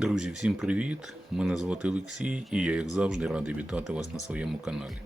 Друзі, всім привіт! Мене звати Олексій і я, як завжди, радий вітати вас на своєму каналі.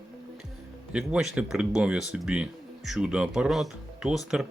Як бачите, придбав я собі чудо-апарат, тостер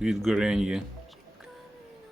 від Горен'є.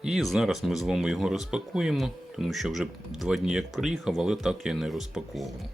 І зараз ми з вами його розпакуємо, тому що вже два дні як приїхав, але так я не розпаковував.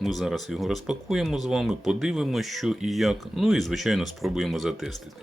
Ми зараз його розпакуємо з вами, подивимося, що і як, ну і, звичайно, спробуємо затестити.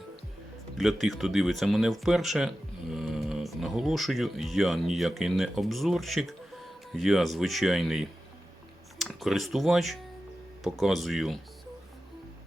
Для тих, хто дивиться мене вперше, наголошую, я ніякий не обзорчик, я звичайний користувач, показую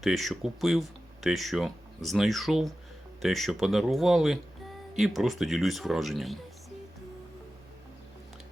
те, що купив, те, що знайшов, те, що подарували, і просто ділюсь враженнями.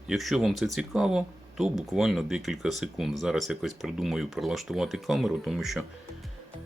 Якщо вам це цікаво, то буквально декілька секунд. Зараз якось придумаю прилаштувати камеру, тому що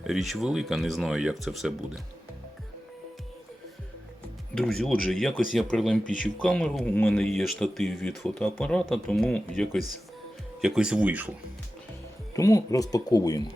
річ велика, не знаю, як це все буде. Друзі, отже, якось я прилампічив камеру, у мене є штатив від фотоапарата, тому якось, якось вийшло. Тому розпаковуємо.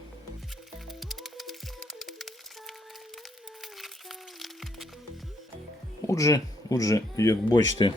Отже, отже, як бачите,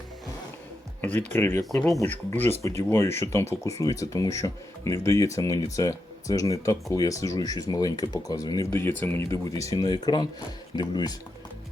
відкрив я коробочку. Дуже сподіваюся, що там фокусується, тому що не вдається мені це. Це ж не так, коли я сижу і щось маленьке показую. Не вдається мені дивитися і на екран, дивлюсь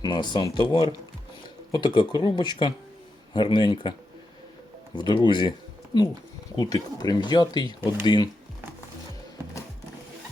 на сам товар. Отака коробочка гарненька. В дорозі ну, кутик прим'ятий один.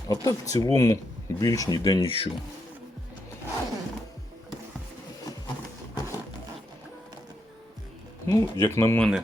А так в цілому більш ніде нічого. Ну, як на мене,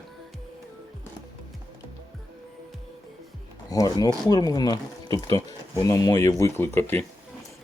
гарно оформлена, тобто вона має викликати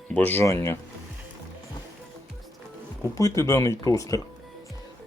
бажання купити даний тостер.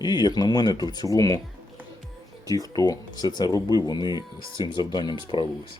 І, як на мене, то в цілому ті, хто все це робив, вони з цим завданням справились.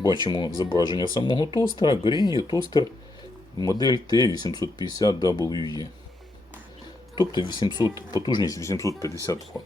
Бачимо зображення самого тостера, Горіння тостер модель T850WE. Тобто 800, потужність 850 Вт.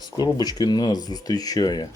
З коробочки нас зустрічає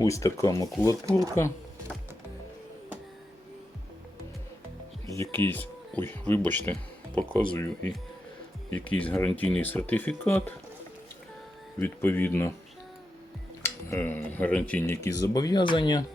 ось така макулатурка. Якийсь, ой, вибачте, показую і якийсь гарантійний сертифікат. Відповідно, е, гарантійні якісь зобов'язання.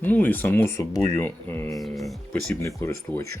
Ну і само собою е, посібник користувача.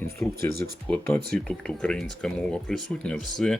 Інструкція з експлуатації, тобто українська мова присутня, все,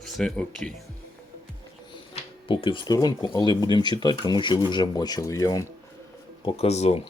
все окей. Поки в сторонку, але будемо читати, тому що ви вже бачили, я вам показав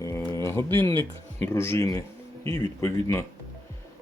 е, годинник дружини і відповідно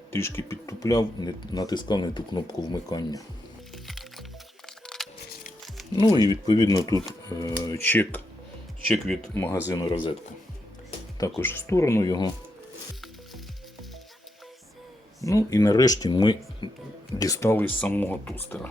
трішки підтупляв, натискав не ту кнопку вмикання. Ну і відповідно тут е, чек, чек від магазину розетка. Також в сторону його. Ну і нарешті ми дістали з самого тустера.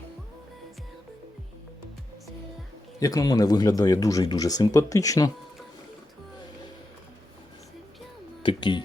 Як на мене, виглядає дуже і дуже симпатично. Такий е,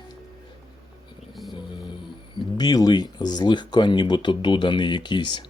білий, злегка нібито доданий якийсь,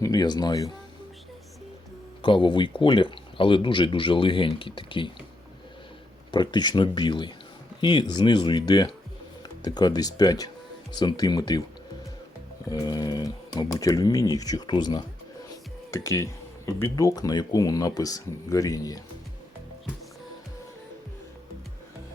ну, я знаю, кавовий колір, але дуже і дуже легенький такий, практично білий. І знизу йде така десь 5 сантиметрів, е, мабуть, алюміній, чи хто зна, такий обідок, на якому напис горіння.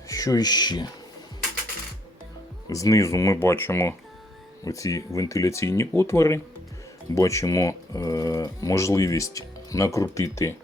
Що іще? Знизу ми бачимо оці вентиляційні отвори, бачимо е, можливість накрутити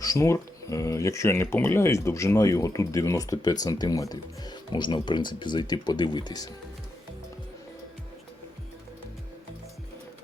шнур. Е, якщо я не помиляюсь, довжина його тут 95 см. Можна, в принципі, зайти подивитися.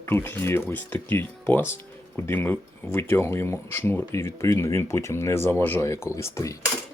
Тут є ось такий пас, куди ми витягуємо шнур, і відповідно він потім не заважає, коли стоїть.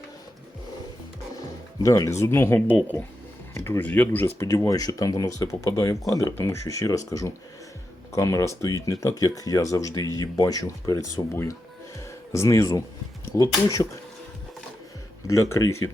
Далі, з одного боку, друзі, я дуже сподіваюся, що там воно все попадає в кадр, тому що, ще раз кажу, камера стоїть не так, як я завжди її бачу перед собою. Знизу лоточок для крихіт.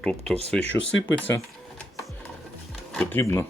Тобто все, що сипеться, потрібно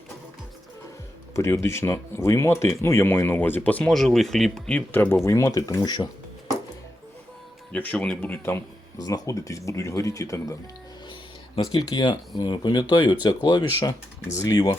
періодично виймати. Ну, я маю на увазі, посмажили хліб і треба виймати, тому що якщо вони будуть там знаходитись, будуть горіти і так далі. Наскільки я е, пам'ятаю, ця клавіша зліва,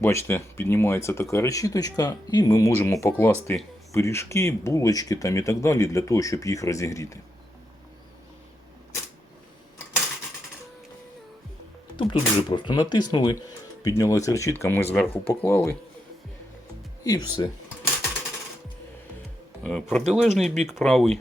бачите, піднімається така решіточка, і ми можемо покласти пиріжки, булочки там і так далі для того, щоб їх розігріти. Тобто дуже просто натиснули, піднялася решітка, ми зверху поклали і все. Е, Протилежний бік правий,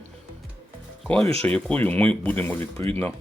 клавіша, якою ми будемо відповідно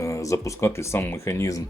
е, запускати сам механізм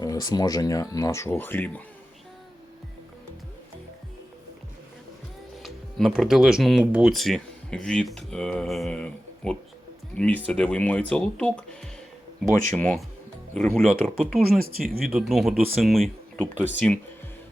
е, смаження нашого хліба. На протилежному боці від от, місця, де виймається лоток, бачимо регулятор потужності від 1 до 7, тобто 7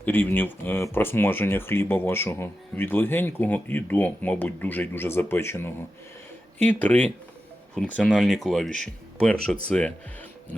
рівнів е, просмаження хліба вашого від легенького і до, мабуть, дуже дуже запеченого. І три функціональні клавіші. Перша це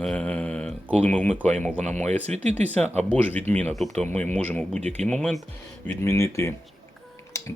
е, коли ми вмикаємо, вона має світитися, або ж відміна. Тобто ми можемо в будь-який момент відмінити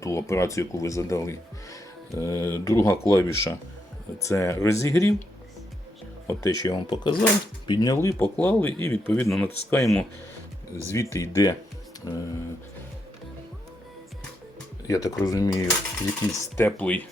ту операцію, яку ви задали. Е, Друга клавіша це розігрів. От те, що я вам показав, підняли, поклали і відповідно натискаємо. Звідти йде, е, я так розумію, якийсь теплий,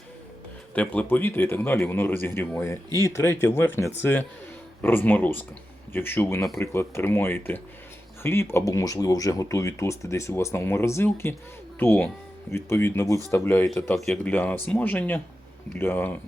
тепле повітря і так далі, воно розігріває. І третя верхня це розморозка. Якщо ви, наприклад, тримаєте хліб або, можливо, вже готові тости десь у вас на морозилці, то відповідно ви вставляєте так, як для смаження, для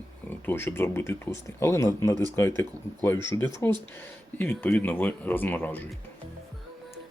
того, щоб зробити тости, але натискаєте клавішу Defrost і відповідно ви розморажуєте.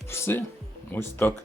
Все. Ось так.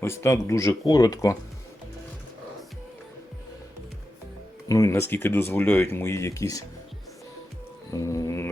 Ось так дуже коротко. Ну і наскільки дозволяють мої якісь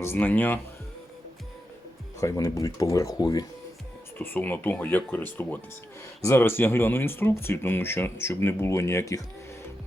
знання, хай вони будуть поверхові стосовно того, як користуватися. Зараз я гляну інструкцію, тому що щоб не було ніяких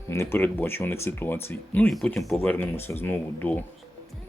непередбачуваних ситуацій. Ну і потім повернемося знову до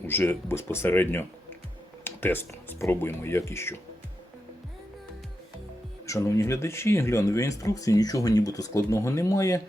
вже безпосередньо тесту. Спробуємо, як і що. Шановні глядачі, глянув інструкції, нічого нібито складного немає.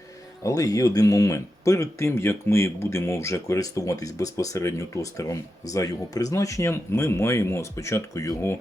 Але є один момент. Перед тим, як ми будемо вже користуватись безпосередньо тостером за його призначенням, ми маємо спочатку його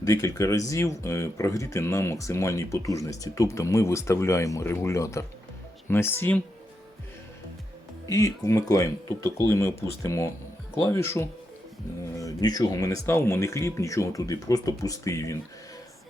декілька разів е, прогріти на максимальній потужності. Тобто ми виставляємо регулятор на 7 і вмикаємо. Тобто, коли ми опустимо клавішу, е, нічого ми не ставимо, не хліб, нічого туди, просто пустий він.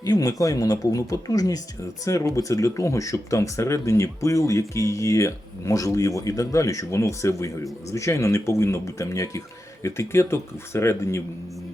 І вмикаємо на повну потужність. Це робиться для того, щоб там всередині пил, який є, можливо, і так далі, щоб воно все вигоріло. Звичайно, не повинно бути там ніяких етикеток всередині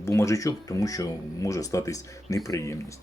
бумажечок, тому що може статись неприємність.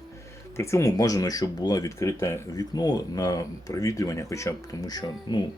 При цьому бажано, щоб було відкрите вікно на провітрювання, хоча б тому що, ну,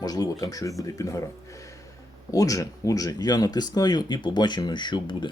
можливо, там щось буде підгорати. Отже, отже, я натискаю і побачимо, що буде.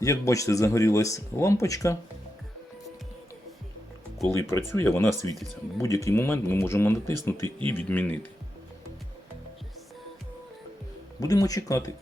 Як бачите, загорілась лампочка. Коли працює, вона світиться. В будь-який момент ми можемо натиснути і відмінити. Будемо чекати.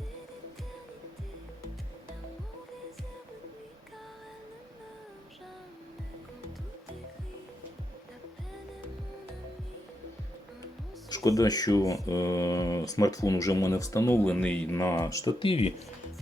Шкода, що е, смартфон вже в мене встановлений на штативі.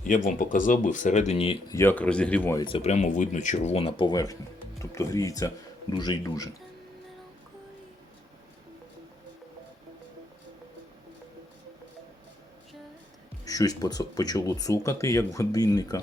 Я б вам показав би всередині, як розігрівається. Прямо видно червона поверхня. Тобто гріється дуже і дуже. Щось почало цукати, як в годинника.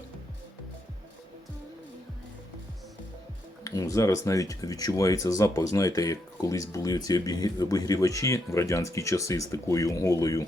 Ну, Зараз навіть відчувається запах, знаєте, як колись були ці обігрівачі в радянські часи з такою голою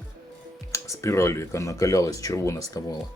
спіралью, яка накалялась, червона ставала.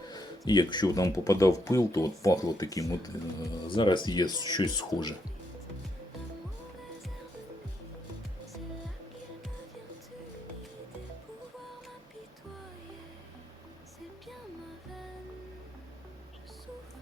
І якщо там попадав пил, то от пахло таким. От, е, зараз є щось схоже.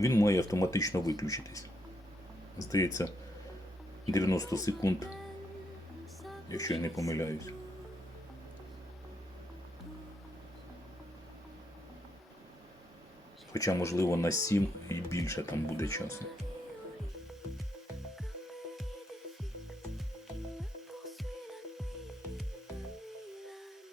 Він має автоматично виключитись. Здається, 90 секунд, якщо я не помиляюсь. Хоча, можливо, на 7 і більше там буде часу.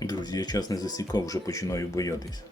Друзі, я час не засікав, вже починаю боятися.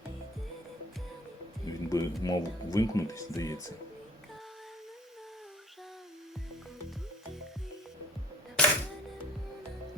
Він би мав вимкнутись, здається.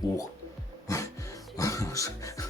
Ух.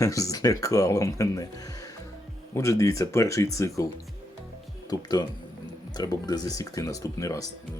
Злякало мене. Отже, дивіться, перший цикл. Тобто треба буде засікти наступний раз. Е,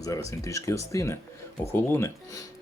Зараз він трішки остине, охолоне.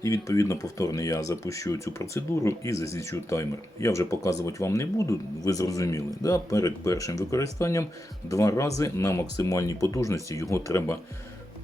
І відповідно повторно я запущу цю процедуру і засічу таймер. Я вже показувати вам не буду, ви зрозуміли. Да? Перед першим використанням два рази на максимальній потужності його треба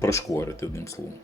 прошкварити одним словом.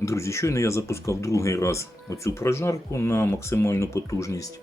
Друзі, щойно я запускав другий раз оцю прожарку на максимальну потужність.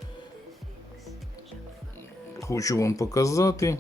Хочу вам показати.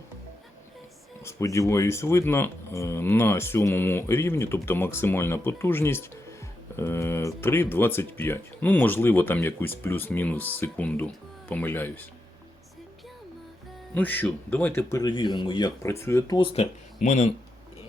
Сподіваюсь, видно. Е, На сьомому рівні, тобто максимальна потужність е, 3,25. Ну, можливо, там якусь плюс-мінус секунду помиляюсь. Ну що, давайте перевіримо, як працює тостер. У мене,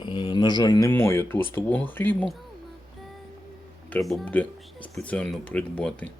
е, на жаль, немає тостового хліба. Треба буде спеціально придбати.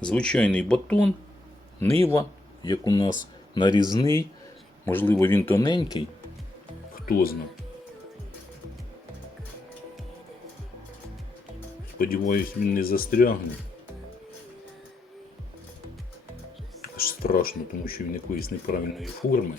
Звичайний батон, нива, як у нас нарізний. Можливо, він тоненький. Хто зна. Сподіваюсь, він не застрягне. Аж страшно, тому що він якоїсь неправильної форми.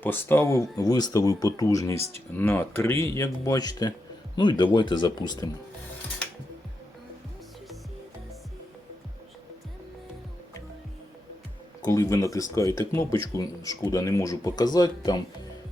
Поставив, виставив потужність на 3, як бачите. Ну і давайте запустимо. Коли ви натискаєте кнопочку, шкода не можу показати, там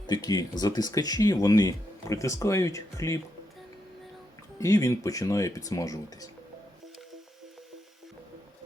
такі затискачі, вони притискають хліб і він починає підсмажуватись.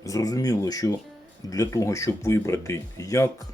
Зрозуміло, що для того, щоб вибрати, як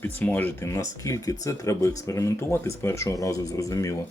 підсмажити, наскільки це треба експериментувати з першого разу, зрозуміло.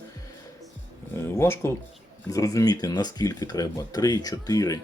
Е, Важко зрозуміти, наскільки треба 3, 4.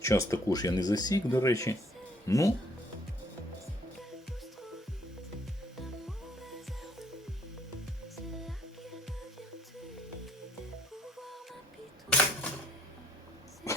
Час також я не засік, до речі. Ну.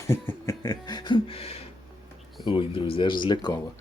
Ой, друзі, аж злякало.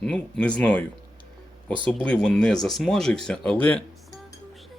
Ну, не знаю. Особливо не засмажився, але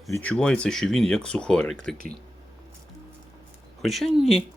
відчувається, що він як сухарик такий. Хоча ні.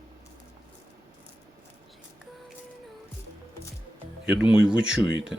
Я думаю, ви чуєте.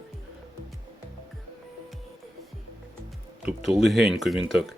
Тобто легенько він так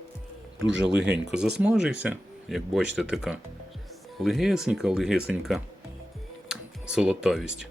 дуже легенько засмажився, як бачите, така легесенька, легесенька солотавість.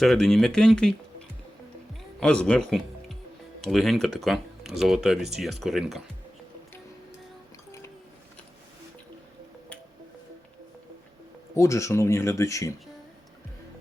Всередині м'якенький, а зверху легенька така золотавість є скоринка. Отже, шановні глядачі,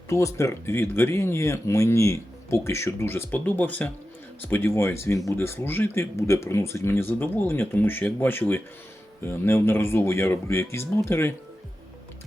тостер від Горєнє мені поки що дуже сподобався. Сподіваюсь, він буде служити, буде приносити мені задоволення, тому що, як бачили, е, неодноразово я роблю якісь бутери.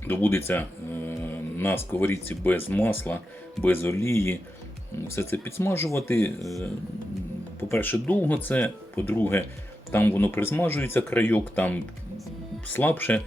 Доводиться е, на сковорідці без масла, без олії. Все це підсмажувати. Е, По-перше, довго це. По-друге, там воно присмажується крайок, там слабше.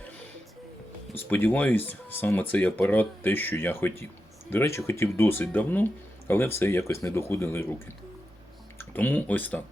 Сподіваюсь, саме цей апарат те, що я хотів. До речі, хотів досить давно, але все якось не доходили руки. Тому ось так.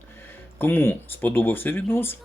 Кому сподобався відос,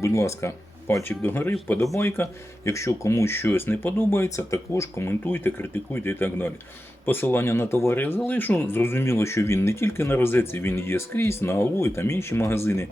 будь ласка, пальчик догори, вподобайка. Якщо комусь щось не подобається, також коментуйте, критикуйте і так далі. Посилання на товари я залишу. Зрозуміло, що він не тільки на розетці, він є скрізь, на Алло і там інші магазини.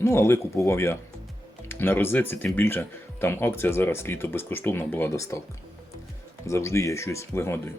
Ну, але купував я на розетці, тим більше там акція зараз літо безкоштовна була доставка. Завжди я щось вигадую.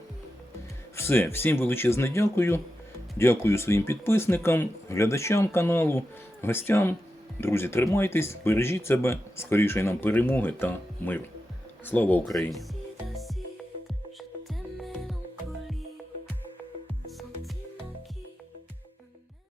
Все, всім величезне дякую. Дякую своїм підписникам, глядачам каналу, гостям. Друзі, тримайтесь, бережіть себе, скоріше нам перемоги та миру. Слава Україні!